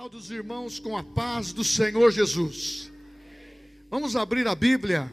Saúde os irmãos com a paz do Senhor Jesus. Vamos abrir a Bíblia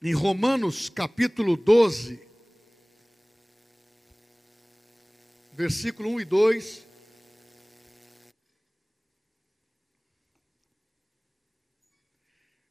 em Romanos capítulo 12, versículo 1 e 2.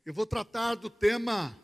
Eu vou tratar do tema: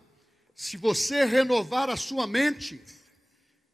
se você renovar a sua mente,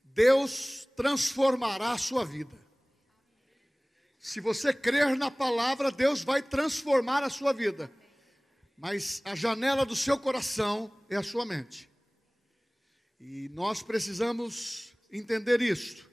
Deus transformará a sua vida. Se você crer na palavra, Deus vai transformar a sua vida. Mas a janela do seu coração é a sua mente. E nós precisamos entender isso.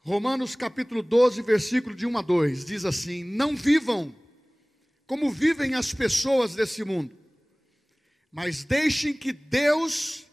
Romanos capítulo 12, versículo de 1 a 2 diz assim: Não vivam como vivem as pessoas desse mundo, mas deixem que Deus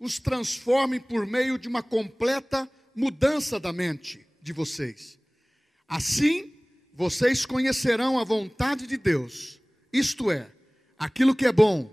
os transforme por meio de uma completa mudança da mente de vocês. Assim, vocês conhecerão a vontade de Deus, isto é, aquilo que é bom,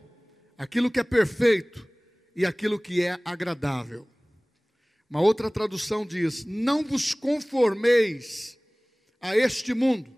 aquilo que é perfeito e aquilo que é agradável. Uma outra tradução diz: Não vos conformeis a este mundo,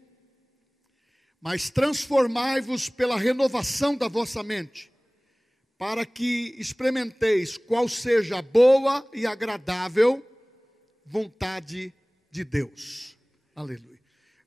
mas transformai-vos pela renovação da vossa mente, para que experimenteis qual seja a boa e agradável vontade de Deus. Aleluia.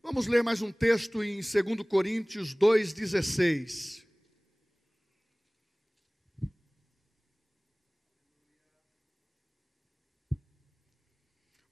Vamos ler mais um texto em 2 Coríntios 2,16.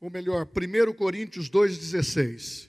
Ou melhor, 1 Coríntios 2,16.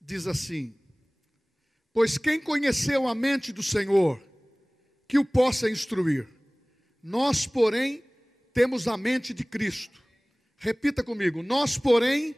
Diz assim: Pois quem conheceu a mente do Senhor, que o possa instruir. Nós, porém, temos a mente de Cristo. Repita comigo: nós, porém,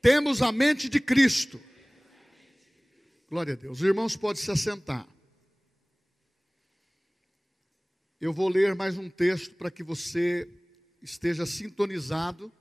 temos a mente de Cristo. Glória a Deus. Os irmãos podem se assentar. Eu vou ler mais um texto para que você esteja sintonizado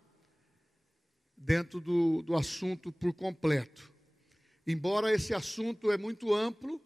dentro do, do assunto por completo. Embora esse assunto é muito amplo,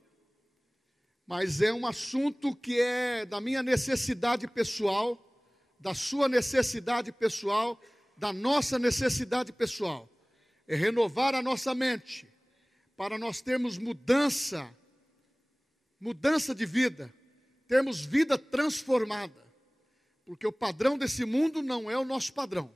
mas é um assunto que é da minha necessidade pessoal, da sua necessidade pessoal, da nossa necessidade pessoal. É renovar a nossa mente, para nós termos mudança, mudança de vida, termos vida transformada, porque o padrão desse mundo não é o nosso padrão.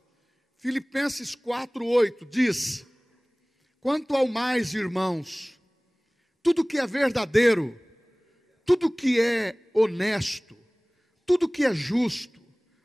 Filipenses 4:8 diz: Quanto ao mais, irmãos, tudo que é verdadeiro, tudo que é honesto, tudo que é justo,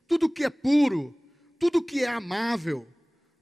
tudo que é puro, tudo que é amável,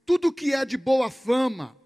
tudo que é de boa fama,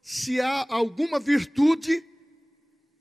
se há alguma virtude,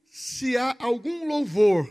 se há algum louvor,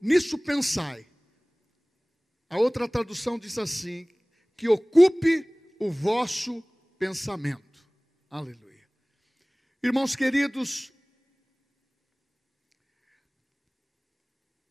nisso pensai. A outra tradução diz assim: que ocupe o vosso pensamento. Aleluia. Irmãos queridos,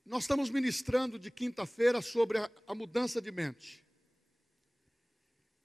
Nós estamos ministrando de quinta-feira sobre a, a, mudança de mente.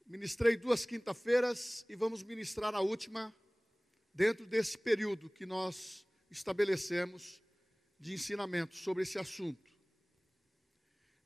Ministrei duas quinta-feiras e vamos ministrar a última dentro desse período que nós estabelecemos de ensinamento sobre esse assunto.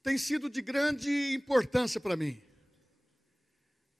Tem sido de grande importância para mim,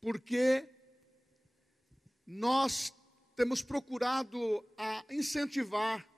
porque nós temos procurado a incentivar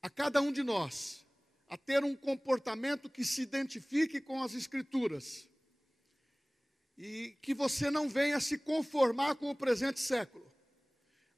a cada um de nós a ter um comportamento que se identifique com as Escrituras. E que você não venha se conformar com o presente século,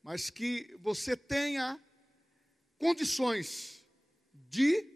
mas que você tenha condições de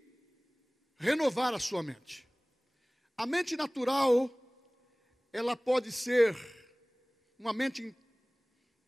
renovar a sua mente. A mente natural, ela pode ser uma mente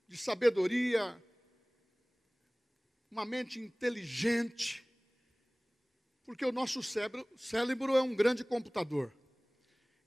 de sabedoria, uma mente inteligente, porque o nosso cérebro, cérebro é um grande computador.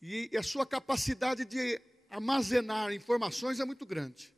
E a sua capacidade de armazenar informações é muito grande.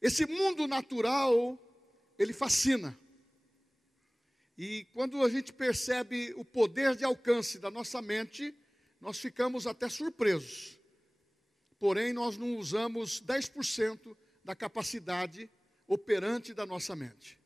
Esse mundo natural, ele fascina. E quando a gente percebe o poder de alcance da nossa mente, nós ficamos até surpresos. Porém, nós não usamos 10% da capacidade operante da nossa mente.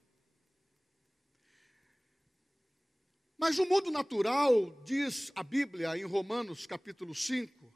Mas o mundo natural, diz a Bíblia em Romanos capítulo 5,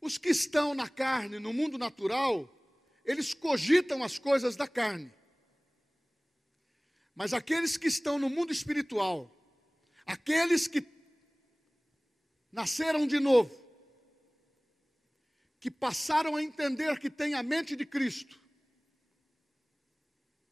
os que estão na carne, no mundo natural, eles cogitam as coisas da carne. Mas aqueles que estão no mundo espiritual, aqueles que nasceram de novo, que passaram a entender que têm a mente de Cristo,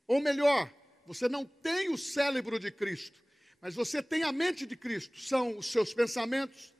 ou melhor, você não tem o cérebro de Cristo, mas você tem a mente de Cristo, são os seus pensamentos,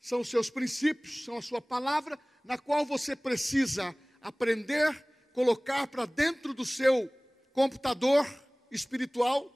são os seus princípios, são a sua palavra, na qual você precisa aprender, colocar para dentro do seu computador espiritual,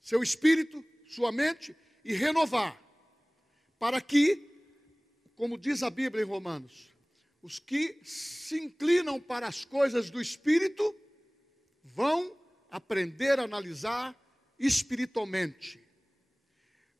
seu espírito, sua mente, e renovar, para que, como diz a Bíblia em Romanos, os que se inclinam para as coisas do espírito vão aprender a analisar espiritualmente.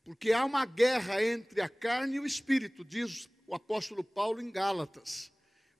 Porque há uma guerra entre a carne e o espírito, diz o apóstolo Paulo em Gálatas.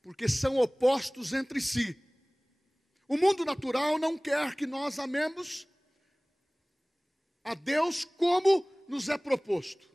Porque são opostos entre si. O mundo natural não quer que nós amemos a Deus como nos é proposto.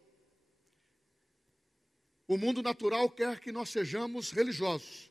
O mundo natural quer que nós sejamos religiosos.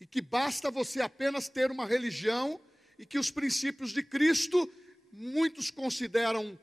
E que basta você apenas ter uma religião e que os princípios de Cristo muitos consideram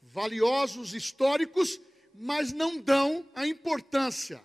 valiosos, históricos, mas não dão a importância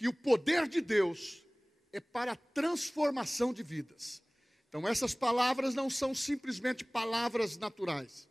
que o poder de Deus é para a transformação de vidas. Então, essas palavras não são simplesmente palavras naturais.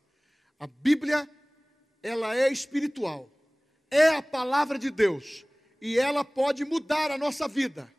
A Bíblia, ela é espiritual, é a palavra de Deus, e ela pode mudar a nossa vida.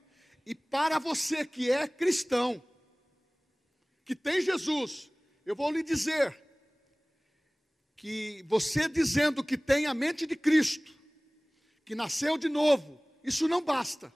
E para você que é cristão, que tem Jesus, eu vou lhe dizer que você dizendo que tem a mente de Cristo, que nasceu de novo, isso não basta.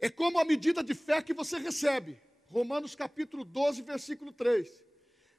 É como a medida de fé que você recebe. Romanos capítulo 12, versículo 3.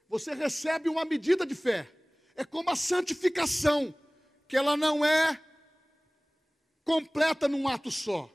Você recebe uma medida de fé. É como a santificação, que ela não é completa num ato só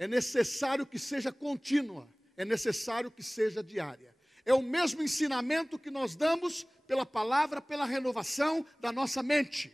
é necessário que seja contínua, é necessário que seja diária. É o mesmo ensinamento que nós damos pela palavra, pela renovação da nossa mente.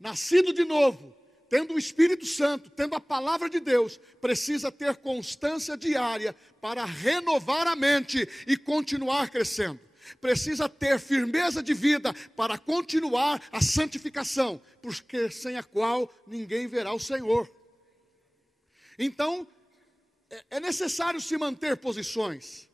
Nascido de novo, tendo o Espírito Santo, tendo a palavra de Deus, precisa ter constância diária para renovar a mente e continuar crescendo. Precisa ter firmeza de vida para continuar a santificação, porque sem a qual ninguém verá o Senhor. Então, é, é necessário se manter posições.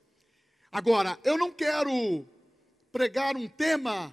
Agora, eu não quero pregar um tema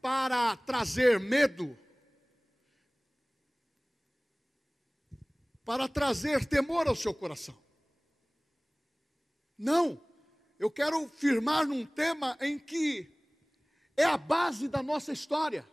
para trazer medo, para trazer temor ao seu coração. Não, eu quero firmar num tema em que é a base da nossa história,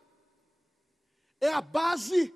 é a base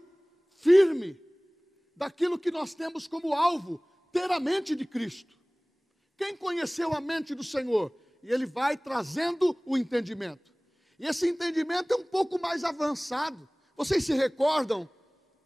firme daquilo que nós temos como alvo, ter a mente de Cristo. Quem conheceu a mente do Senhor? E ele vai trazendo o entendimento. E esse entendimento é um pouco mais avançado. Vocês se recordam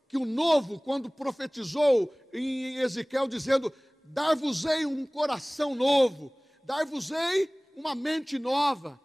que o novo, quando profetizou em Ezequiel, dizendo: Dar-vos-ei um coração novo, dar-vos-ei uma mente nova.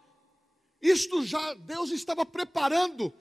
Isto já Deus estava preparando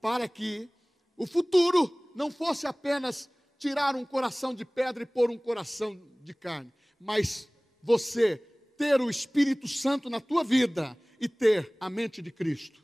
para que o futuro não fosse apenas tirar um coração de pedra e pôr um coração de carne, mas você ter o Espírito Santo na tua vida e ter a mente de Cristo.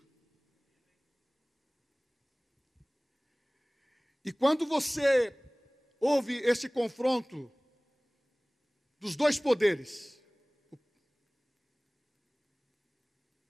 E quando você ouve esse confronto dos dois poderes,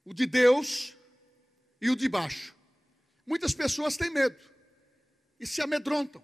o de Deus e o de baixo, muitas pessoas têm medo e se amedrontam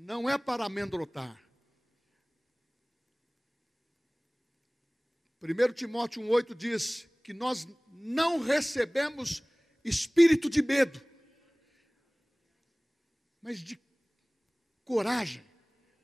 não é para amedrontar. 1 Timóteo 1,8 diz que nós não recebemos espírito de medo, mas de coragem,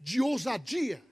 de ousadia,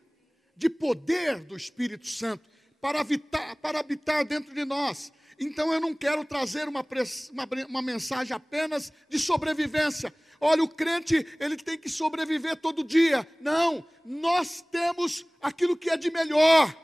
de poder do Espírito Santo para habitar, para habitar dentro de nós. Então eu não quero trazer uma, uma, uma mensagem apenas de sobrevivência, Olha, o crente, ele tem que sobreviver todo dia. Não, nós temos aquilo que é de melhor.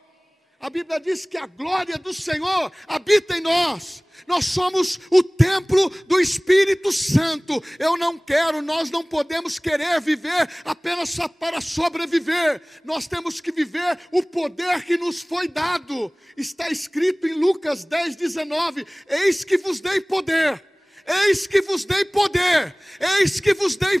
A Bíblia diz que a glória do Senhor habita em nós. Nós somos o templo do Espírito Santo. Eu não quero, nós não podemos querer viver apenas para sobreviver. Nós temos que viver o poder que nos foi dado. Está escrito em Lucas 10, 19: Eis que vos dei poder Eis que vos dei poder, eis que vos dei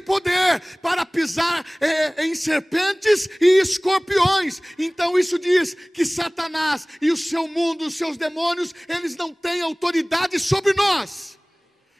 poder para pisar é, em serpentes e escorpiões. Então isso diz que Satanás e o seu mundo, os seus demônios, eles não têm autoridade sobre nós.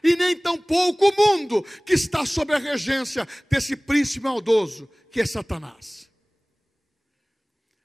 E nem tampouco o mundo que está sob a regência desse príncipe maldoso, que é Satanás.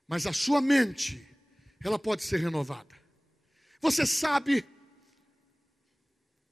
Mas a sua mente, ela pode ser renovada. Você sabe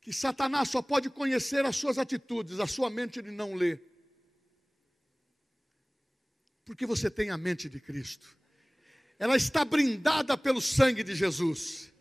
que Satanás só pode conhecer as suas atitudes, a sua mente ele não lê. Porque você tem a mente de Cristo. Ela está brindada pelo sangue de Jesus.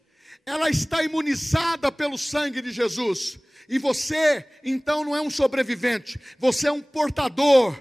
Ela está imunizada pelo sangue de Jesus. E você, então, não é um sobrevivente, você é um portador.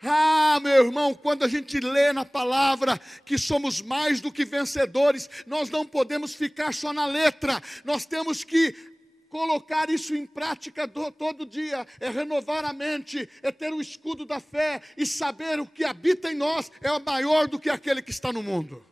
Ah, meu irmão, quando a gente lê na palavra que somos mais do que vencedores, nós não podemos ficar só na letra, nós temos que colocar isso em prática do, todo dia, é renovar a mente, é ter o escudo da fé e saber o que habita em nós é maior do que aquele que está no mundo.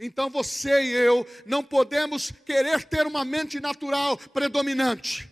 Então você e eu não podemos querer ter uma mente natural predominante.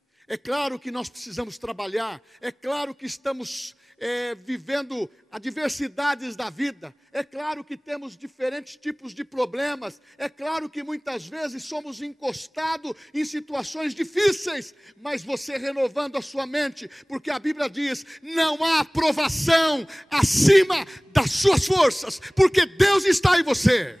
É claro que nós precisamos trabalhar, é claro que estamos é, vivendo adversidades da vida. É claro que temos diferentes tipos de problemas. É claro que muitas vezes somos encostados em situações difíceis. Mas você renovando a sua mente, porque a Bíblia diz: não há aprovação acima das suas forças, porque Deus está em você.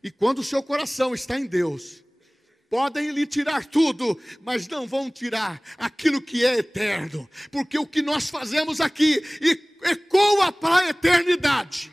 E quando o seu coração está em Deus, Podem lhe tirar tudo, mas não vão tirar aquilo que é eterno, porque o que nós fazemos aqui ecoa para a eternidade.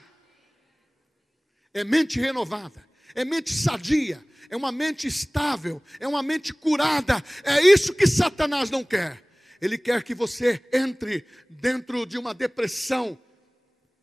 É mente renovada, é mente sadia, é uma mente estável, é uma mente curada. É isso que Satanás não quer. Ele quer que você entre dentro de uma depressão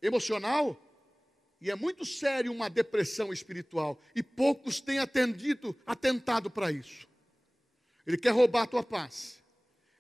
emocional, e é muito sério uma depressão espiritual. E poucos têm atendido, atentado para isso. Ele quer roubar a tua paz.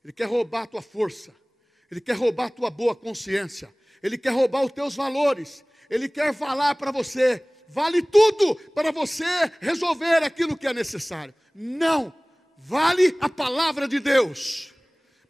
Ele quer roubar a tua força. Ele quer roubar a tua boa consciência. Ele quer roubar os teus valores. Ele quer falar para você, vale tudo para você resolver aquilo que é necessário. Não, vale a palavra de Deus.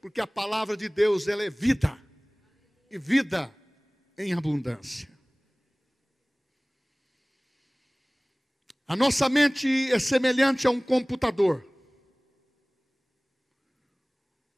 Porque a palavra de Deus ela é vida. E vida em abundância. A nossa mente é semelhante a um computador.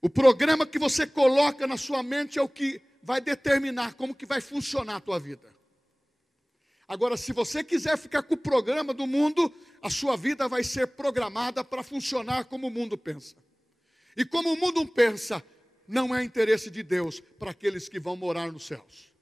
O programa que você coloca na sua mente é o que vai determinar como que vai funcionar a tua vida. Agora, se você quiser ficar com o programa do mundo, a sua vida vai ser programada para funcionar como o mundo pensa. E como o mundo pensa, não é interesse de Deus para aqueles que vão morar nos céus.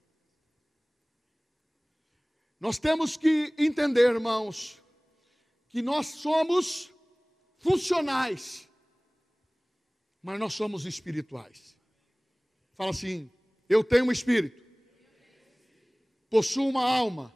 Nós temos que entender, irmãos, que nós somos funcionais, mas nós somos espirituais. Fala assim: eu tenho um espírito, possuo uma alma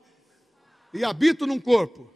e habito num corpo.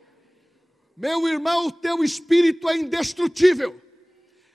Meu irmão, o teu espírito é indestrutível.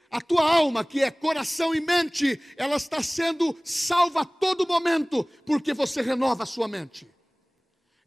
A tua alma, que é coração e mente, ela está sendo salva a todo momento, porque você renova a sua mente.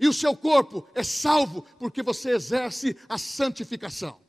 E o seu corpo é salvo porque você exerce a santificação.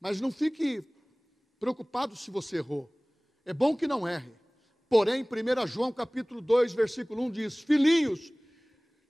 Mas não fique preocupado se você errou. É bom que não erre. Porém, 1 João capítulo 2, versículo 1 diz: Filhinhos,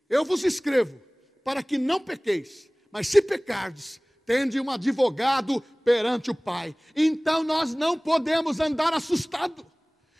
eu vos escrevo para que não pequeis, mas se pecardes, tende um advogado perante o Pai. Então nós não podemos andar assustado.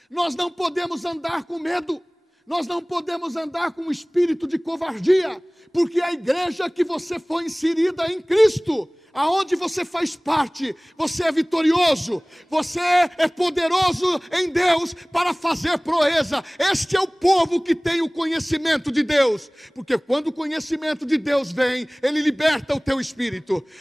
Nós não podemos andar com medo. Nós não podemos andar com um espírito de covardia, porque a igreja que você foi inserida em Cristo, aonde você faz parte, você é vitorioso, você é poderoso em Deus para fazer proeza. Este é o povo que tem o conhecimento de Deus, porque quando o conhecimento de Deus vem, ele liberta o teu espírito.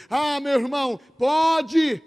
Ah, meu irmão, pode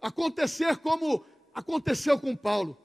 acontecer como aconteceu com Paulo.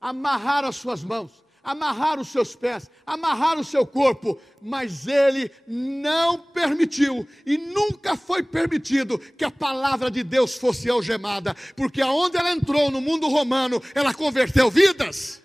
Amarrar as suas mãos, amarrar os seus pés, amarrar o seu corpo, mas ele não permitiu e nunca foi permitido que a palavra de Deus fosse algemada, porque aonde ela entrou no mundo romano, ela converteu vidas.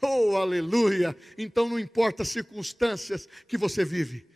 Oh, aleluia! Então não importa as circunstâncias que você vive,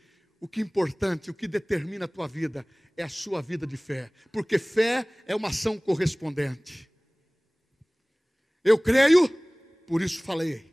o que é importante, o que determina a tua vida é a sua vida de fé, porque fé é uma ação correspondente. Eu creio, por isso falei.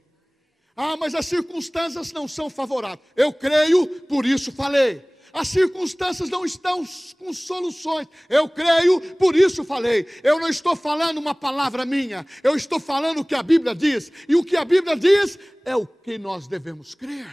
Ah, mas as circunstâncias não são favoráveis. Eu creio, por isso falei. As circunstâncias não estão com soluções. Eu creio, por isso falei. Eu não estou falando uma palavra minha, eu estou falando o que a Bíblia diz. E o que a Bíblia diz é o que nós devemos crer.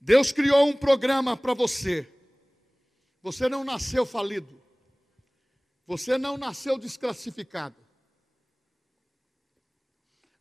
Deus criou um programa para você. Você não nasceu falido. Você não nasceu desclassificado.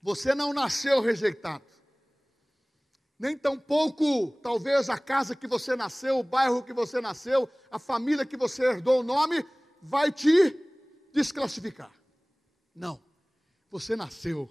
Você não nasceu rejeitado. Nem tampouco, talvez, a casa que você nasceu, o bairro que você nasceu, a família que você herdou o nome, vai te desclassificar. Não. Você nasceu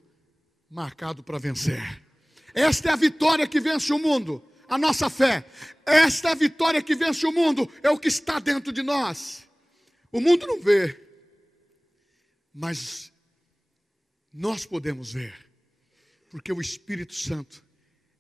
marcado para vencer. Esta é a vitória que vence o mundo a nossa fé. Esta é a vitória que vence o mundo, é o que está dentro de nós. O mundo não vê, mas nós podemos ver, porque o Espírito Santo,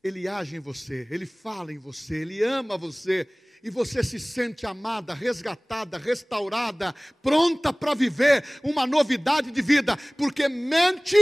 ele age em você, ele fala em você, ele ama você, e você se sente amada, resgatada, restaurada, pronta para viver uma novidade de vida, porque mente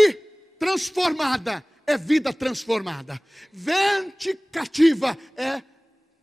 transformada é vida transformada. Vente cativa é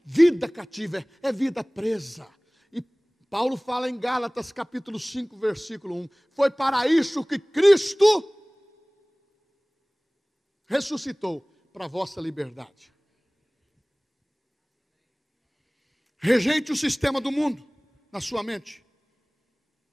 vida cativa, é vida presa. E Paulo fala em Gálatas capítulo 5, versículo 1: Foi para isso que Cristo ressuscitou para a vossa liberdade. Rejeite o sistema do mundo na sua mente.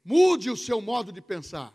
Mude o seu modo de pensar.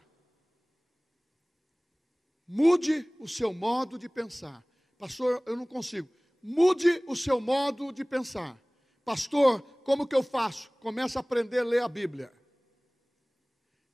Mude o seu modo de pensar. Pastor, eu não consigo. Mude o seu modo de pensar. Pastor, como que eu faço? Começa a aprender a ler a Bíblia.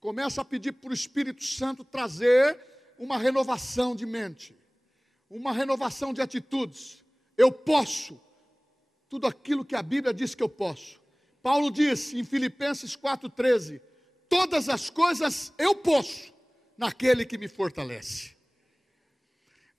Começa a pedir para o Espírito Santo trazer uma renovação de mente, uma renovação de atitudes. Eu posso tudo aquilo que a Bíblia diz que eu posso. Paulo diz em Filipenses 4,13: Todas as coisas eu posso naquele que me fortalece.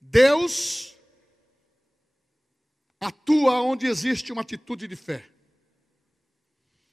Deus atua onde existe uma atitude de fé.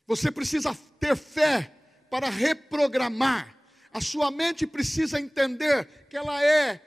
Você precisa ter fé para reprogramar. A sua mente precisa entender que ela é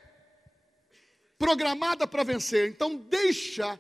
programada para vencer. Então deixa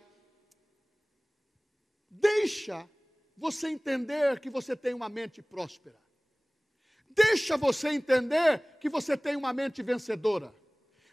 deixa você entender que você tem uma mente próspera. Deixa você entender que você tem uma mente vencedora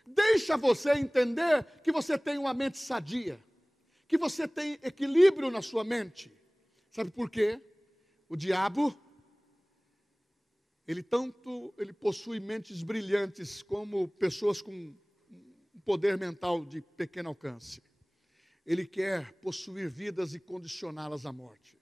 deixa você entender que você tem uma mente sadia, que você tem equilíbrio na sua mente. Sabe por quê? O diabo ele tanto ele possui mentes brilhantes como pessoas com poder mental de pequeno alcance. Ele quer possuir vidas e condicioná-las à morte.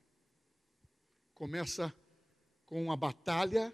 Começa com uma batalha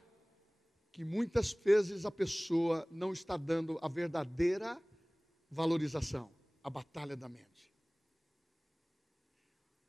que muitas vezes a pessoa não está dando a verdadeira valorização, a batalha da mente.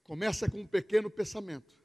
Começa com um pequeno pensamento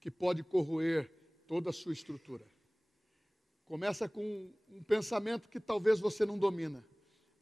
que pode corroer toda a sua estrutura. Começa com um pensamento que talvez você não domina,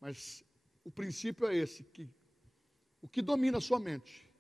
mas o princípio é esse, que o que domina a sua mente,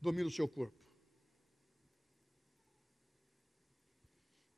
domina o seu corpo.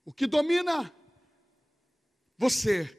O que domina você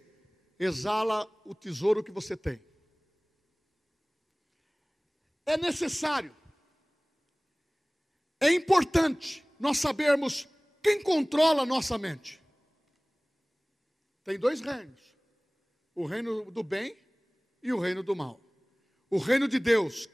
exala o tesouro que você tem. É necessário, é importante nós sabermos quem controla a nossa mente. Tem dois reinos: o reino do bem e o reino do mal. O reino de Deus.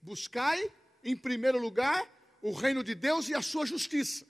Buscai, em primeiro lugar, o reino de Deus e a sua justiça,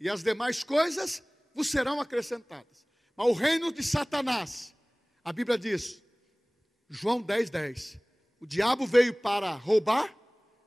e as demais coisas vos serão acrescentadas. Mas o reino de Satanás, a Bíblia diz, João 10, 10: o diabo veio para roubar,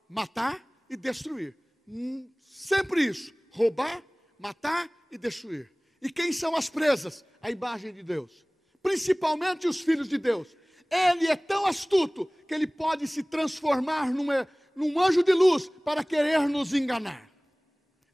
matar e destruir. Hum, sempre isso: roubar, matar e destruir. E quem são as presas? A imagem de Deus. Principalmente os filhos de Deus. Ele é tão astuto que ele pode se transformar numa, num anjo de luz para querer nos enganar.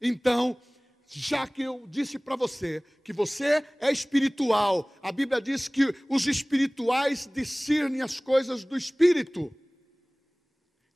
Então, já que eu disse para você que você é espiritual, a Bíblia diz que os espirituais discernem as coisas do espírito.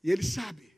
E ele sabe.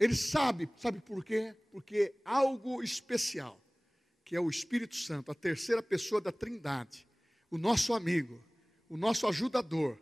Ele sabe, sabe por quê? Porque algo especial, que é o Espírito Santo, a terceira pessoa da Trindade, o nosso amigo, o nosso ajudador,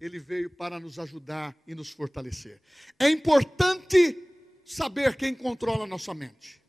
ele veio para nos ajudar e nos fortalecer. É importante saber quem controla a nossa mente.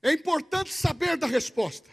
É importante saber da resposta.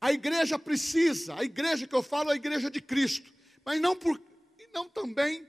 A igreja precisa, a igreja que eu falo é a igreja de Cristo, mas não por não também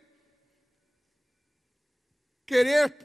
querer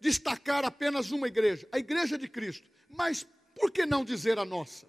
destacar apenas uma igreja, a igreja de Cristo. Mas por que não dizer a nossa,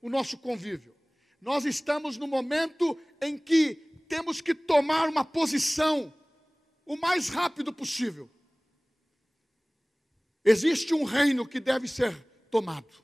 o nosso convívio? Nós estamos no momento em que temos que tomar uma posição o mais rápido possível. Existe um reino que deve ser tomado.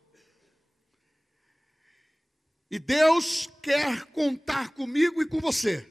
E Deus quer contar comigo e com você.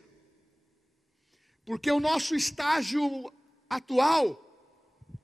Porque o nosso estágio atual,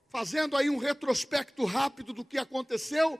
fazendo aí um retrospecto rápido do que aconteceu,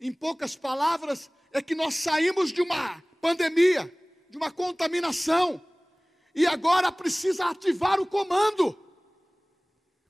em poucas palavras, é que nós saímos de uma pandemia, de uma contaminação, e agora precisa ativar o comando.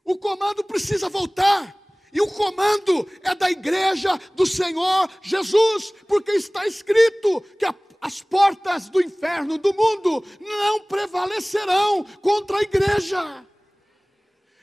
O comando precisa voltar. E o comando é da igreja do Senhor Jesus, porque está escrito que a, as portas do inferno, do mundo, não prevalecerão contra a igreja.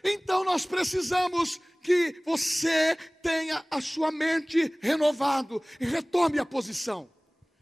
Então nós precisamos que você tenha a sua mente renovado e retome a posição.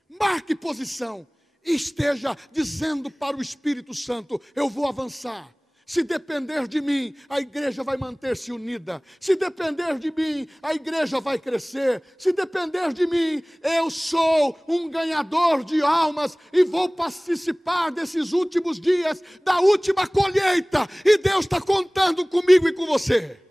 Marque posição e esteja dizendo para o Espírito Santo: eu vou avançar. Se depender de mim, a igreja vai manter-se unida. Se depender de mim, a igreja vai crescer. Se depender de mim, eu sou um ganhador de almas e vou participar desses últimos dias, da última colheita. E Deus está contando comigo e com você.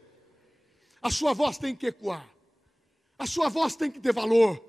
A sua voz tem que ecoar, a sua voz tem que ter valor.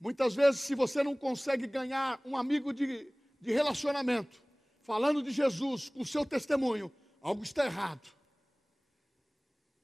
Muitas vezes, se você não consegue ganhar um amigo de, de relacionamento, falando de Jesus com o seu testemunho, algo está errado.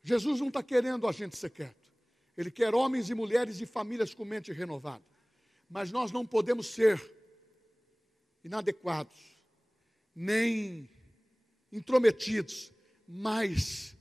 Jesus não está querendo a gente ser quieto. Ele quer homens e mulheres e famílias com mente renovada. Mas nós não podemos ser inadequados, nem intrometidos, mas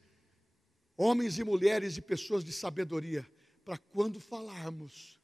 homens e mulheres e pessoas de sabedoria, para quando falarmos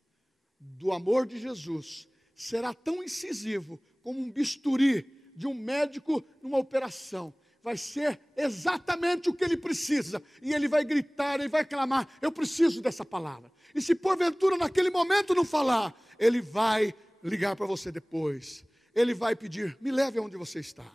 do amor de Jesus, será tão incisivo como um bisturi de um médico numa operação. Vai ser exatamente o que ele precisa. E ele vai gritar, ele vai clamar: Eu preciso dessa palavra. E se porventura naquele momento não falar, ele vai ligar para você depois. Ele vai pedir: Me leve aonde você está.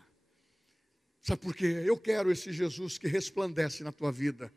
Sabe por quê? Eu quero esse Jesus que resplandece na tua vida.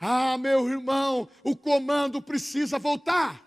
Ah, meu irmão, o comando precisa voltar.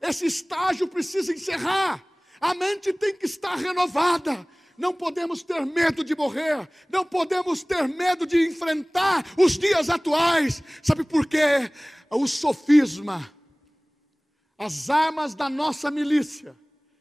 Esse estágio precisa encerrar. A mente tem que estar renovada não podemos ter medo de morrer, não podemos ter medo de enfrentar os dias atuais. Sabe por quê? O sofisma, as armas da nossa milícia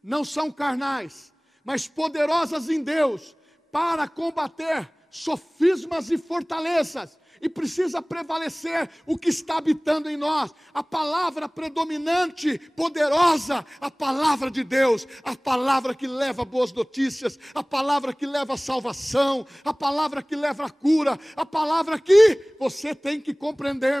não são carnais, mas poderosas em Deus para combater sofismas e fortalezas e precisa prevalecer o que está habitando em nós. A palavra predominante, poderosa, a palavra de Deus, a palavra que leva boas notícias, a palavra que leva salvação, a palavra que leva cura, a palavra que você tem que compreender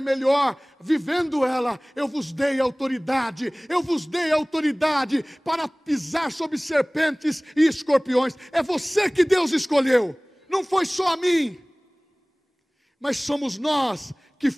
melhor, vivendo ela. Eu vos dei autoridade, eu vos dei autoridade para pisar sobre serpentes e escorpiões. É você que Deus escolheu, não foi só a mim mas somos nós que,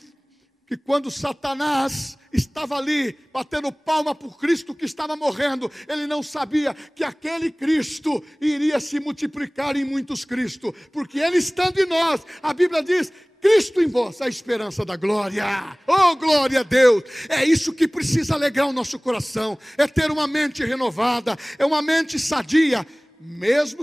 que quando Satanás estava ali batendo palma por Cristo que estava morrendo, ele não sabia que aquele Cristo iria se multiplicar em muitos Cristo, porque ele estando em nós, a Bíblia diz: Cristo em vós, a esperança da glória. Oh, glória a Deus! É isso que precisa alegrar o nosso coração, é ter uma mente renovada, é uma mente sadia, mesmo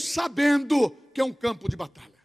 sabendo que é um campo de batalha.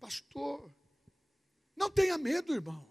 Pastor, não tenha medo, irmão.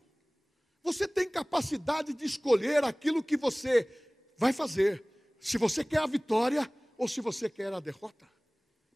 Você tem capacidade de escolher aquilo que você vai fazer. Se você quer a vitória ou se você quer a derrota.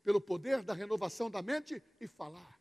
Pelo poder da renovação da mente e falar.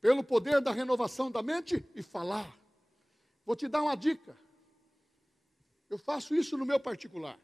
Pelo poder da renovação da mente e falar. Vou te dar uma dica. Eu faço isso no meu particular.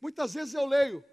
Muitas vezes eu leio.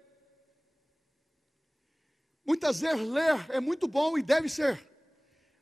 Muitas vezes ler é muito bom e deve ser.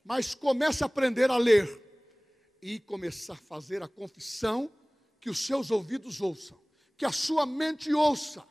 Mas comece a aprender a ler e começar a fazer a confissão que os seus ouvidos ouçam, que a sua mente ouça.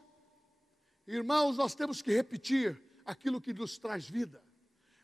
Irmãos, nós temos que repetir aquilo que nos traz vida.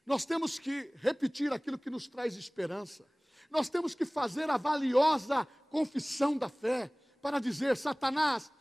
Nós temos que repetir aquilo que nos traz esperança. Nós temos que fazer a valiosa confissão da fé para dizer: Satanás,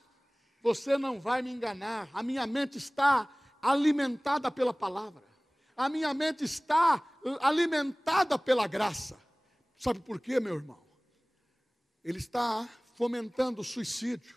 você não vai me enganar. A minha mente está alimentada pela palavra. A minha mente está alimentada pela graça. Sabe por quê, meu irmão? Ele está fomentando o suicídio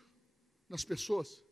nas pessoas.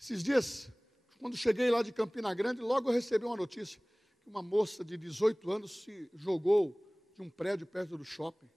Esses dias, quando cheguei lá de Campina Grande, logo eu recebi uma notícia que uma moça de 18 anos se jogou de um prédio perto do shopping.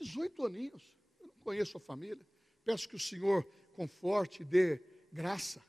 18 aninhos. Eu não conheço a família. Peço que o Senhor conforte dê graça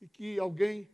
e que alguém,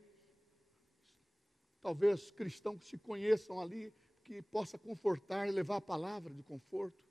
talvez cristão que se conheçam ali, que possa confortar e levar a palavra de conforto.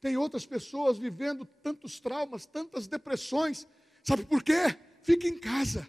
Tem outras pessoas vivendo tantos traumas, tantas depressões. Sabe por quê? Fica em casa.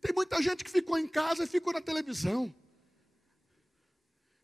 Tem muita gente que ficou em casa e ficou na televisão.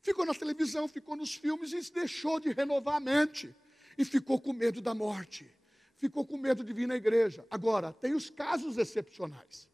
Ficou na televisão, ficou nos filmes e deixou de renovar a mente. E ficou com medo da morte. Ficou com medo de vir na igreja. Agora, tem os casos excepcionais: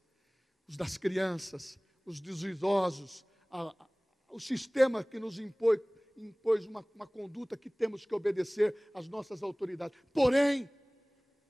os das crianças, os dos idosos, a, o sistema que nos impõe, impôs uma, uma conduta que temos que obedecer às nossas autoridades. Porém,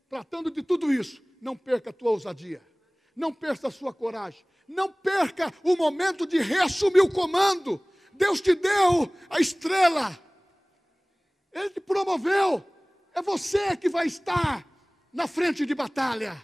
tratando de tudo isso, não perca a tua ousadia, não perca a sua coragem, não perca o momento de reassumir o comando. Deus te deu a estrela, Ele te promoveu, é você que vai estar na frente de batalha.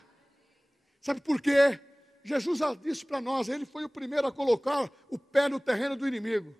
Sabe por quê? Jesus disse para nós, ele foi o primeiro a colocar o pé no terreno do inimigo.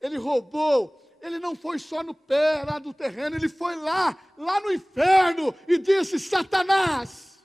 Ele roubou, ele não foi só no pé lá do terreno, ele foi lá, lá no inferno e disse: Satanás,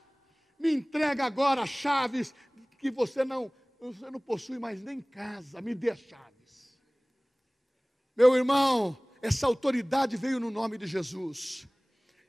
me entrega agora as chaves que você não, você não possui mais nem casa, me dê as chaves. Meu irmão, essa autoridade veio no nome de Jesus.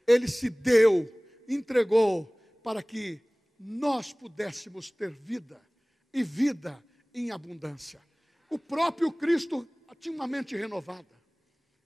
Ele se deu, entregou para que nós pudéssemos ter vida e vida em abundância. O próprio Cristo tinha uma mente renovada.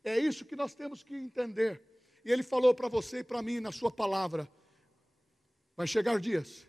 É isso que nós temos que entender. E ele falou para você e para mim na sua palavra: vai chegar dias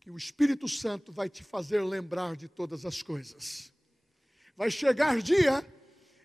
que o Espírito Santo vai te fazer lembrar de todas as coisas. Vai chegar dia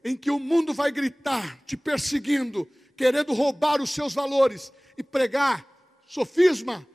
em que o mundo vai gritar, te perseguindo, querendo roubar os seus valores e pregar sofisma,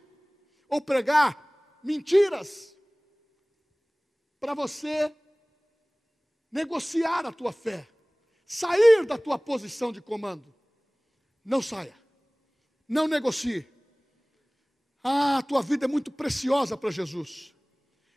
ou pregar mentiras para você negociar a tua fé, sair da tua posição de comando. Não saia, não negocie. Ah, a tua vida é muito preciosa para Jesus.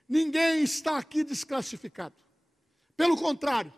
Ninguém está aqui desclassificado. Pelo contrário,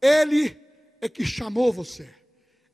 Ele é que chamou você,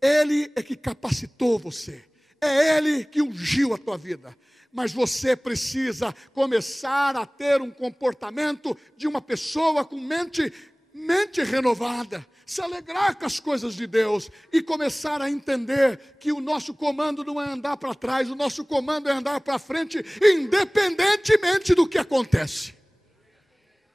Ele é que capacitou você, é Ele que ungiu a tua vida mas você precisa começar a ter um comportamento de uma pessoa com mente, mente renovada, se alegrar com as coisas de Deus e começar a entender que o nosso comando não é andar para trás, o nosso comando é andar para frente, independentemente do que acontece.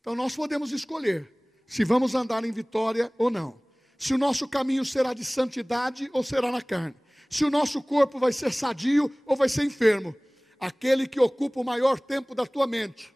Então nós podemos escolher se vamos andar em vitória ou não, se o nosso caminho será de santidade ou será na carne se o nosso corpo vai ser sadio ou vai ser enfermo. Aquele que ocupa o maior tempo da tua mente.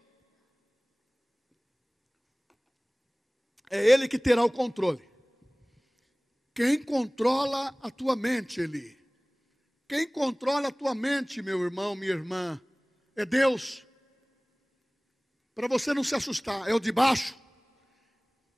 É ele que terá o controle. Quem controla a tua mente, Eli? Quem controla a tua mente, meu irmão, minha irmã? É Deus. Para você não se assustar, é o de baixo.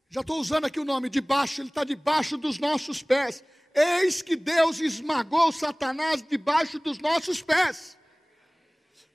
Já estou usando aqui o nome de baixo, ele está debaixo dos nossos pés. Eis que Deus esmagou Satanás debaixo dos nossos pés.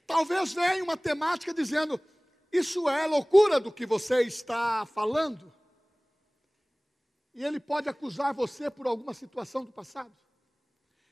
Talvez venha uma temática dizendo: Isso é loucura do que você está falando. E ele pode acusar você por alguma situação do passado.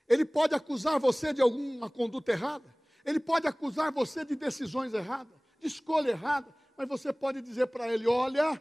Ele pode acusar você de alguma conduta errada. Ele pode acusar você de decisões erradas, de escolha errada. Mas você pode dizer para ele: Olha,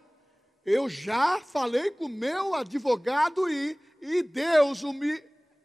eu já falei com meu advogado e, e Deus me,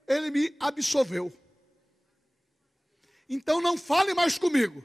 ele me absolveu. Então não fale mais comigo.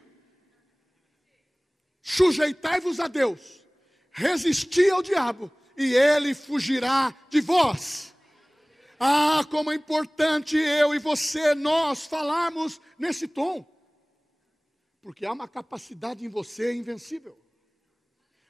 Sujeitai-vos a Deus, resisti ao diabo, e ele fugirá de vós. Ah, como é importante eu e você, nós falarmos nesse tom, porque há uma capacidade em você invencível,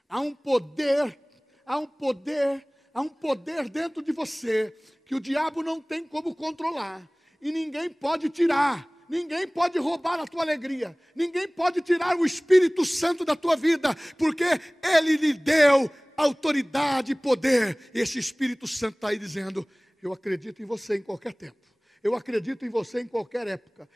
há um poder, há um poder, há um poder dentro de você que o diabo não tem como controlar e ninguém pode tirar. Ninguém pode roubar a tua alegria, ninguém pode tirar o Espírito Santo da tua vida, porque Ele lhe deu autoridade e poder. Esse Espírito Santo está aí dizendo: Eu acredito em você em qualquer tempo. Eu acredito em você em qualquer época.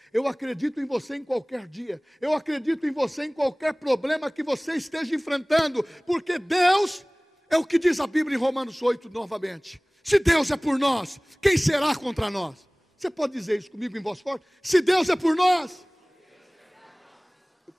Eu acredito em você em qualquer dia. Eu acredito em você em qualquer problema que você esteja enfrentando, porque Deus é o que diz a Bíblia em Romanos 8 novamente. Se Deus é por nós, quem será contra nós? Você pode dizer isso comigo em voz forte? Se Deus é por nós,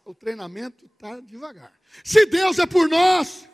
o treinamento está devagar. Se Deus é por nós,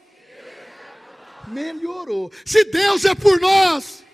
melhorou. Se Deus é por nós,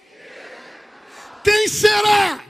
quem será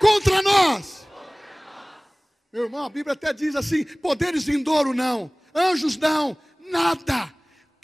contra nós? Meu irmão, a Bíblia até diz assim: poderes vindouro não, anjos não, nada.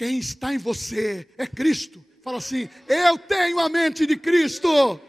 Quem está em você é Cristo. Fala assim: eu tenho a mente de Cristo.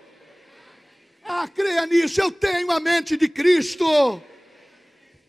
Ah, creia nisso, eu tenho a mente de Cristo.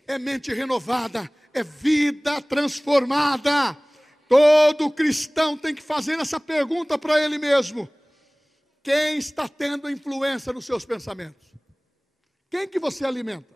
É mente renovada, é vida transformada. Todo cristão tem que fazer essa pergunta para ele mesmo: quem está tendo influência nos seus pensamentos? Quem que você alimenta?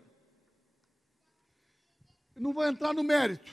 não vou entrar no mérito.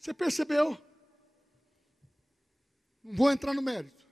Você percebeu? Não vou entrar no mérito.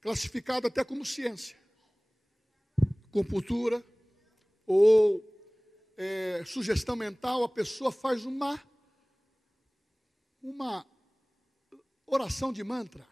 Classificado até como ciência. Compultura ou é, sugestão mental, a pessoa faz uma uma oração de mantra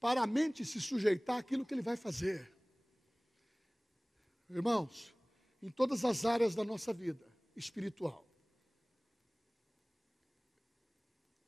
para a mente se sujeitar àquilo que ele vai fazer. Irmãos, em todas as áreas da nossa vida espiritual.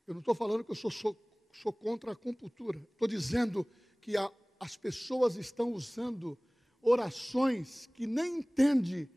Eu não estou falando que eu sou, sou, sou contra a compultura. Estou dizendo que a, as pessoas estão usando orações que nem entendem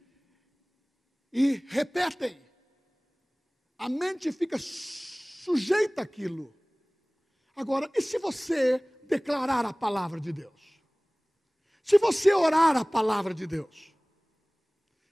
e repetem. A mente fica sujeita àquilo. Agora, e se você declarar a palavra de Deus? Se você orar a palavra de Deus,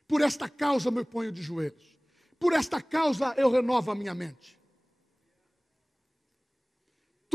por esta causa me ponho de joelhos, por esta causa eu renovo a minha mente.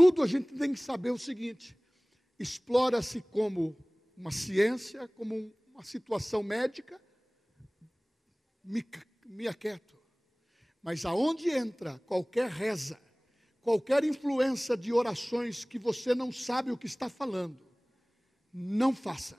Tudo a gente tem que saber o seguinte: explora-se como uma ciência, como uma situação médica, me, me aquieto. Mas aonde entra qualquer reza, qualquer influência de orações que você não sabe o que está falando, não faça.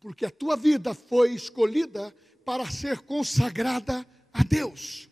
Porque a tua vida foi escolhida para ser consagrada a Deus.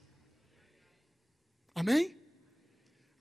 Amém?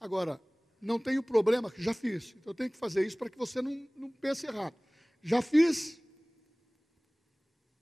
Agora, não tenho problema, já fiz. Então eu tenho que fazer isso para que você não, não pense errado. Já fiz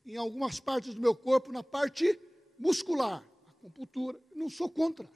em algumas partes do meu corpo, na parte muscular compultura. Não sou contra.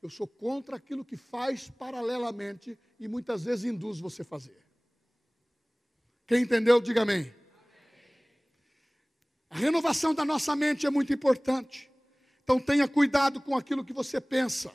Eu sou contra aquilo que faz paralelamente e muitas vezes induz você a fazer. Quem entendeu, diga amém. A renovação da nossa mente é muito importante. Então tenha cuidado com aquilo que você pensa.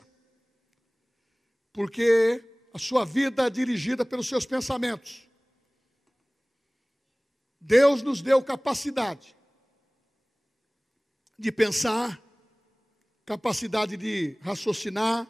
Porque a sua vida é dirigida pelos seus pensamentos. Deus nos deu capacidade de pensar, capacidade de raciocinar,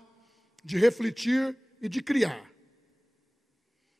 de refletir e de criar.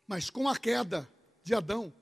Mas com a queda de Adão,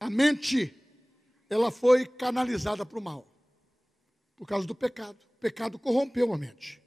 a mente ela foi canalizada para o mal. Por causa do pecado. O pecado corrompeu a mente.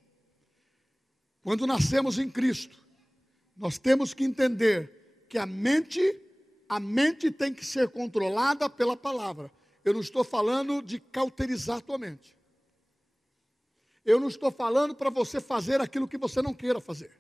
Quando nascemos em Cristo, nós temos que entender que a mente, a mente tem que ser controlada pela palavra. Eu não estou falando de cauterizar a tua mente. Eu não estou falando para você fazer aquilo que você não queira fazer.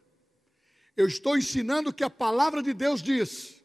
Eu estou ensinando que a palavra de Deus diz: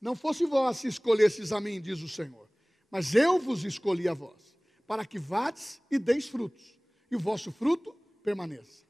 Não fosse vós se escolhesses a mim, diz o Senhor, mas eu vos escolhi a vós, para que vades e deis frutos, e o vosso fruto permaneça.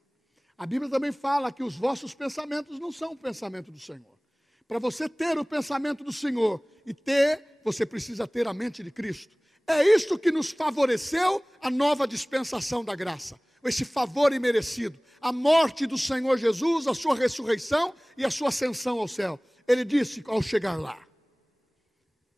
A Bíblia também fala que os vossos pensamentos não são o pensamento do Senhor. Para você ter o pensamento do Senhor e ter, você precisa ter a mente de Cristo. É isto que nos favoreceu a nova dispensação da graça, esse favor imerecido, a morte do Senhor Jesus, a sua ressurreição e a sua ascensão ao céu. Ele disse ao chegar lá: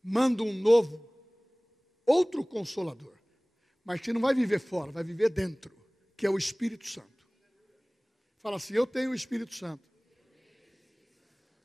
manda um novo, outro consolador, mas que não vai viver fora, vai viver dentro, que é o Espírito Santo. Fala assim: Eu tenho o Espírito Santo.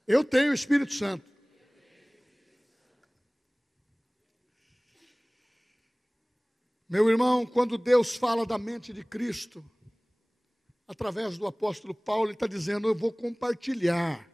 Eu tenho o Espírito Santo. Meu irmão, quando Deus fala da mente de Cristo, através do apóstolo Paulo, ele está dizendo: Eu vou compartilhar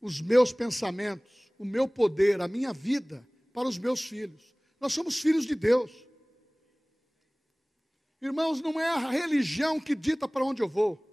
os meus pensamentos, o meu poder, a minha vida para os meus filhos. Nós somos filhos de Deus. Irmãos, não é a religião que dita para onde eu vou,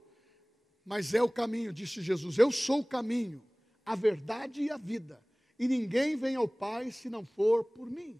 mas é o caminho, disse Jesus. Eu sou o caminho, a verdade e a vida, e ninguém vem ao Pai se não for por mim.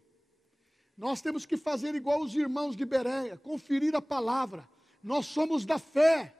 Nós temos que fazer igual os irmãos de Bereia, conferir a palavra, nós somos da fé,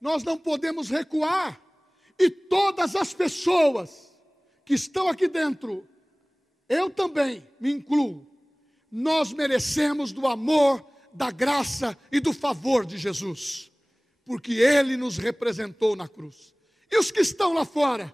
nós não podemos recuar, e todas as pessoas que estão aqui dentro, eu também me incluo, nós merecemos do amor, da graça e do favor de Jesus, porque Ele nos representou na cruz. E os que estão lá fora,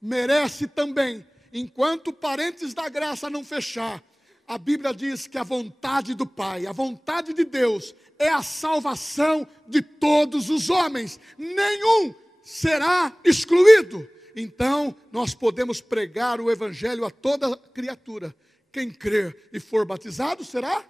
merece também, enquanto parentes da graça não fechar, a Bíblia diz que a vontade do Pai, a vontade de Deus, é a salvação de todos os homens, nenhum será excluído. Então, nós podemos pregar o Evangelho a toda criatura. Quem crer e for batizado será?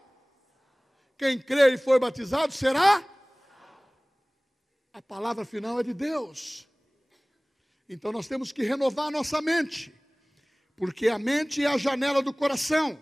Quem crer e for batizado será? A palavra final é de Deus. Então, nós temos que renovar a nossa mente, porque a mente é a janela do coração.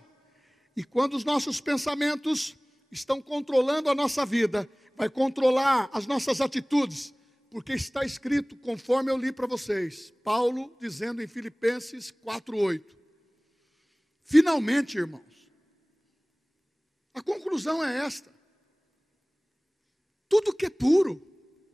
E quando os nossos pensamentos estão controlando a nossa vida, vai controlar as nossas atitudes, porque está escrito, conforme eu li para vocês, Paulo dizendo em Filipenses 4:8. Finalmente, irmãos, conclusão é esta: tudo que é puro,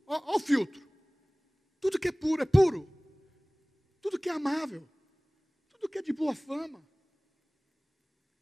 olha o filtro, tudo que é puro é puro, tudo que é amável, tudo que é de boa fama,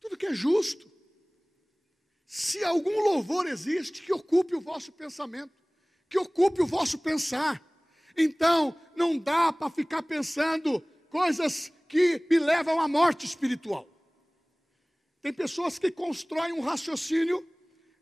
tudo que é justo. Se algum louvor existe, que ocupe o vosso pensamento, que ocupe o vosso pensar. Então, não dá para ficar pensando coisas que me levam à morte espiritual. Tem pessoas que constroem um raciocínio,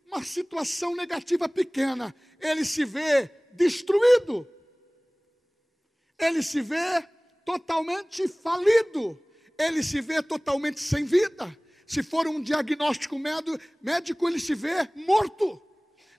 uma situação negativa pequena, ele se vê destruído, ele se vê totalmente falido, ele se vê totalmente sem vida, se for um diagnóstico médico, ele se vê morto.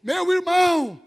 Meu irmão,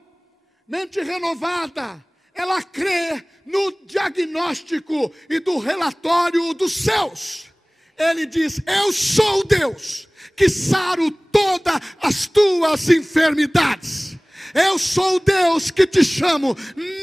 mente renovada, ela crê no diagnóstico e do relatório dos céus. Ele diz: Eu sou Deus que saro todas as tuas enfermidades. Eu sou Deus que te chamo,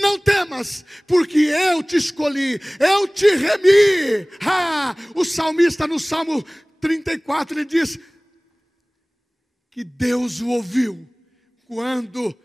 não temas, porque eu te escolhi, eu te remi. Ah, o salmista no Salmo 34 ele diz que Deus o ouviu quando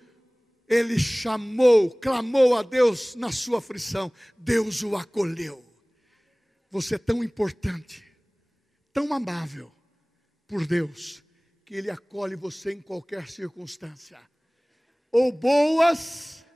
ele chamou, clamou a Deus na sua aflição. Deus o acolheu. Você é tão importante, tão amável por Deus, que Ele acolhe você em qualquer circunstância, ou boas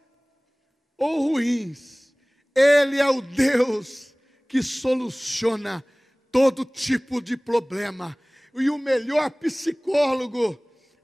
ou ruins. Ele é o Deus que soluciona todo tipo de problema. E o melhor psicólogo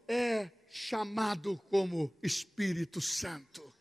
é chamado como Espírito Santo.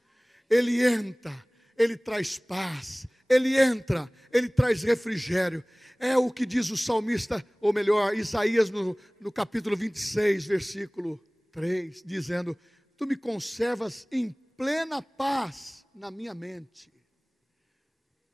Ele entra, ele traz paz, ele entra, ele traz refrigério. É o que diz o salmista, ou melhor, Isaías no, no capítulo 26, versículo 3, dizendo: Tu me conservas em plena paz na minha mente.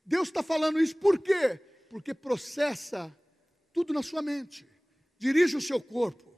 Deus está falando isso por quê? porque processa tudo na sua mente, dirige o seu corpo.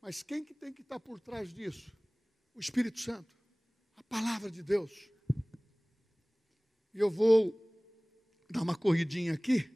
Mas quem que tem que estar por trás disso? O Espírito Santo, a palavra de Deus. E eu vou dar uma corridinha aqui.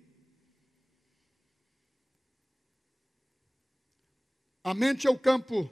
A mente é o campo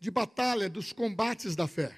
de batalha dos combates da fé.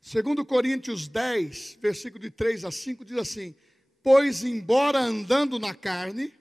Segundo Coríntios 10, versículo de 3 a 5 diz assim: "Pois embora andando na carne,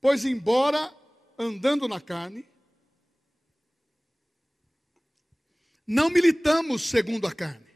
pois embora andando na carne, não militamos segundo a carne.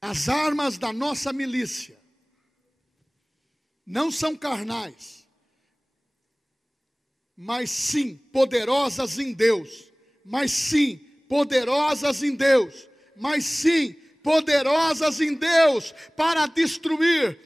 As armas da nossa milícia não são carnais, mas sim poderosas em Deus, mas sim poderosas em Deus, mas sim poderosas em Deus para destruir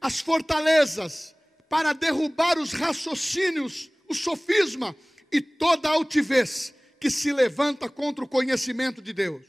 as fortalezas, para derrubar os raciocínios, o sofisma e toda a altivez que se levanta contra o conhecimento de Deus.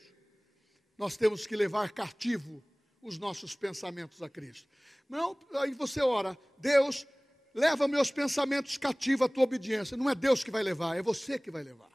Nós temos que levar cativo os nossos pensamentos a Cristo. Não, aí você ora, Deus, leva meus pensamentos cativos à tua obediência. Não é Deus que vai levar, é você que vai levar.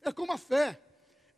É como a fé.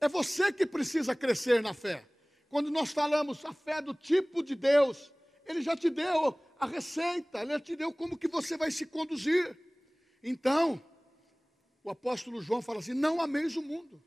É você que precisa crescer na fé. Quando nós falamos a fé do tipo de Deus, Ele já te deu a receita, Ele já te deu como que você vai se conduzir. Então, o apóstolo João fala assim: não ameis o mundo,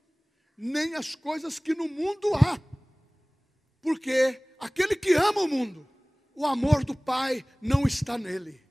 nem as coisas que no mundo há. Porque aquele que ama o mundo, o amor do Pai não está nele.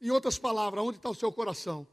Em outras palavras, onde está o seu coração?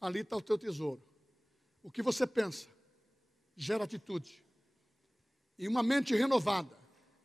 ali está o teu tesouro. O que você pensa gera atitude. E uma mente renovada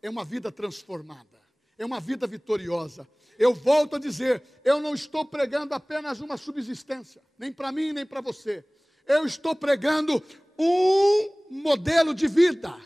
é uma vida transformada, é uma vida vitoriosa. Eu volto a dizer, eu não estou pregando apenas uma subsistência, nem para mim, nem para você. Eu estou pregando um modelo de vida,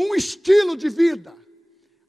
um estilo de vida,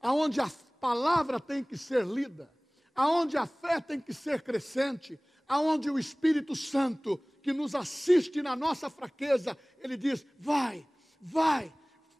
aonde a palavra tem que ser lida, aonde a fé tem que ser crescente, aonde o Espírito Santo, que nos assiste na nossa fraqueza, ele diz: vai, vai,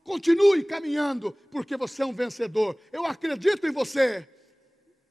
continue caminhando, porque você é um vencedor. Eu acredito em você,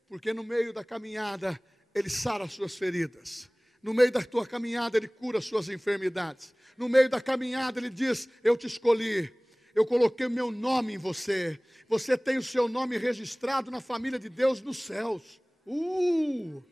porque no meio da caminhada, ele sara as suas feridas. No meio da tua caminhada, ele cura as suas enfermidades. No meio da caminhada, ele diz: Eu te escolhi, eu coloquei o meu nome em você. Você tem o seu nome registrado na família de Deus nos céus. Uh!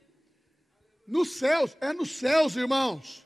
Nos céus, é nos céus, irmãos.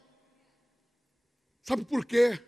Sabe por quê?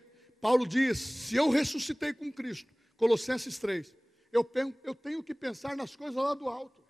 Paulo diz: se eu ressuscitei com Cristo, Colossenses 3, eu, eu tenho que pensar nas coisas lá do alto,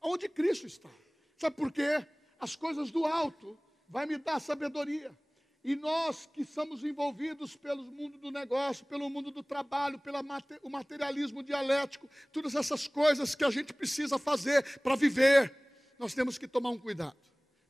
onde Cristo está. Sabe por quê? As coisas do alto vai me dar sabedoria. E nós que somos envolvidos pelo mundo do negócio, pelo mundo do trabalho, pelo materialismo dialético, todas essas coisas que a gente precisa fazer para viver, nós temos que tomar um cuidado.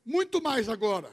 Muito mais agora.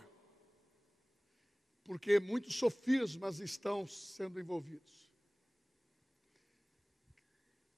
Porque muitos sofismas estão sendo envolvidos.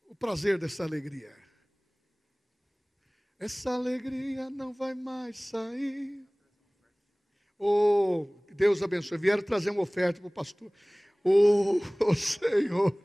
O prazer dessa alegria. Essa alegria não vai mais sair. Oh, Deus abençoe. Vieram trazer uma oferta para o pastor. Oh, oh Senhor.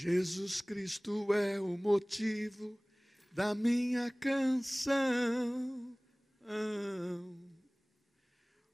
Jesus Cristo é o motivo da minha canção.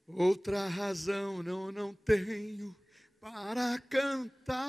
Outra razão não, não tenho para cantar.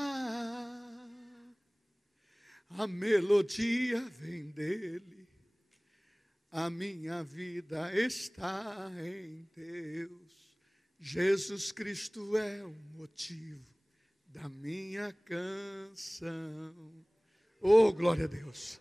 A melodia vem dele, a minha vida está em Deus. Jesus Cristo é o motivo da minha canção. Oh, glória a Deus.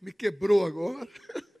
Me quebrou agora.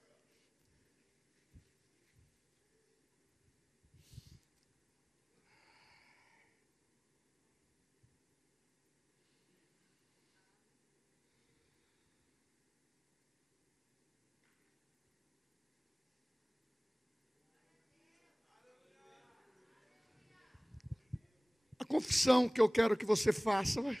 confissão que eu quero que você faça. Vai.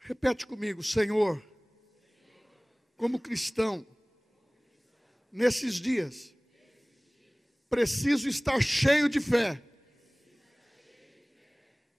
Repete comigo, Senhor, como cristão, nesses dias, preciso estar cheio de fé,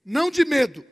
não de medo.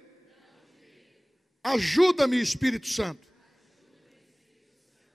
Ajuda-me, Espírito Santo,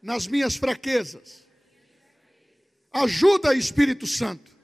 nas minhas fraquezas. Ajuda, Espírito Santo,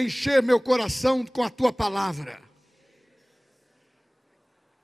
encher meu coração com a tua palavra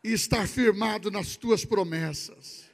e estar firmado nas tuas promessas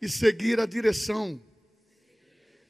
e seguir a direção,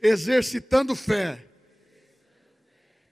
exercitando fé,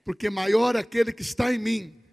porque maior é aquele que está em mim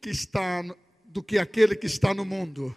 que está do que aquele que está no mundo.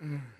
Ah.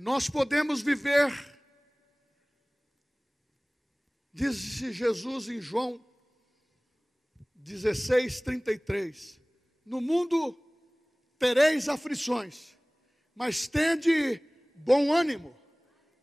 Nós podemos viver, disse Jesus em João 16, 33. No mundo tereis aflições, mas tende bom ânimo,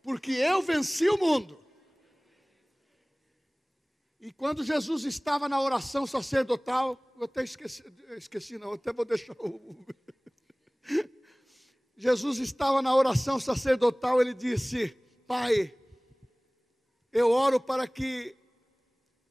porque eu venci o mundo. E quando Jesus estava na oração sacerdotal, eu até esqueci, esqueci não, até vou deixar o. Jesus estava na oração sacerdotal, ele disse: Pai, eu oro para que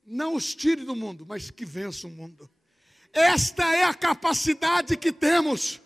não os tire do mundo, mas que vença o mundo. Esta é a capacidade que temos,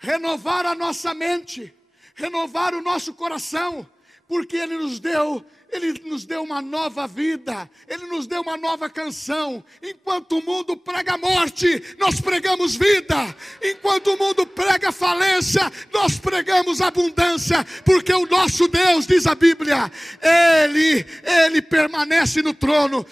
renovar a nossa mente, renovar o nosso coração, porque Ele nos deu ele nos deu uma nova vida, Ele nos deu uma nova canção. Enquanto o mundo prega morte, nós pregamos vida. Enquanto o mundo prega falência, nós pregamos abundância. Porque o nosso Deus, diz a Bíblia, Ele, Ele permanece no trono,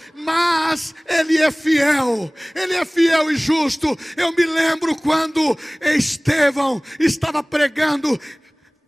mas Ele é fiel. Ele é fiel e justo. Eu me lembro quando Estevão estava pregando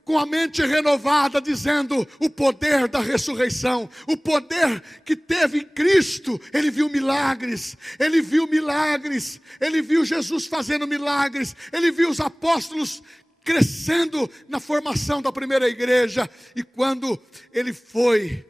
com a mente renovada, dizendo o poder da ressurreição, o poder que teve em Cristo. Ele viu milagres, ele viu milagres, ele viu Jesus fazendo milagres, ele viu os apóstolos crescendo na formação da primeira igreja. E quando ele foi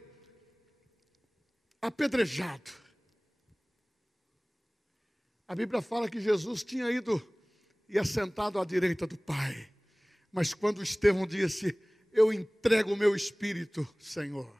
apedrejado, a Bíblia fala que Jesus tinha ido e assentado à direita do Pai. Mas quando Estevão disse: Eu entrego o meu espírito, Senhor,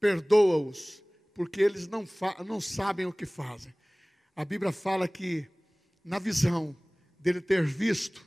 perdoa-os, porque eles não, não sabem o que fazem. A Bíblia fala que, na visão dele ter visto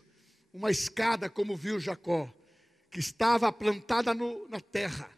uma escada, como viu Jacó, que estava plantada no, na terra,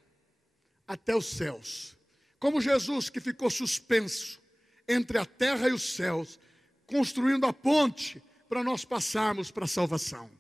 até os céus. Como Jesus que ficou suspenso entre a terra e os céus, construindo a ponte para nós passarmos para a salvação.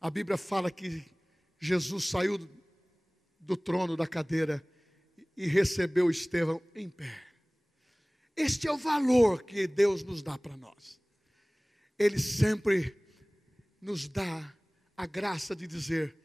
A Bíblia fala que Jesus saiu do trono da cadeira e recebeu Estevão em pé. Este é o valor que Deus nos dá para nós. Ele sempre nos dá a graça de dizer: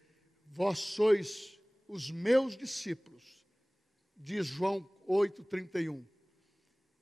Vós sois os meus discípulos, diz João 8,31,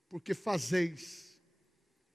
porque fazeis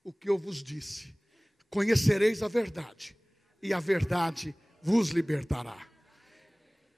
o que eu vos disse, conhecereis a verdade, e a verdade vos libertará.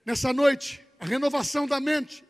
Nessa noite, a renovação da mente.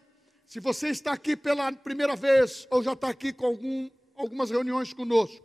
Se você está aqui pela primeira vez, ou já está aqui com algum, algumas reuniões conosco,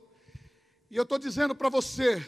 e eu estou dizendo para você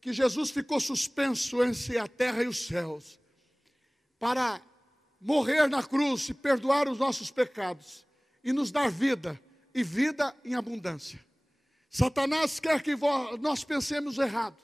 que Jesus ficou suspenso entre a terra e os céus, para morrer na cruz e perdoar os nossos pecados, e nos dar vida, e vida em abundância. Satanás quer que nós pensemos errado.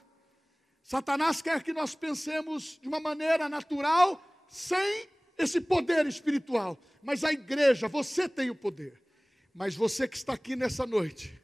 Satanás quer que nós pensemos de uma maneira natural, sem esse poder espiritual. Mas a igreja, você tem o poder. Mas você que está aqui nessa noite,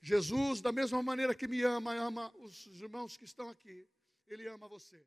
Jesus, da mesma maneira que me ama, ama os irmãos que estão aqui. Ele ama você.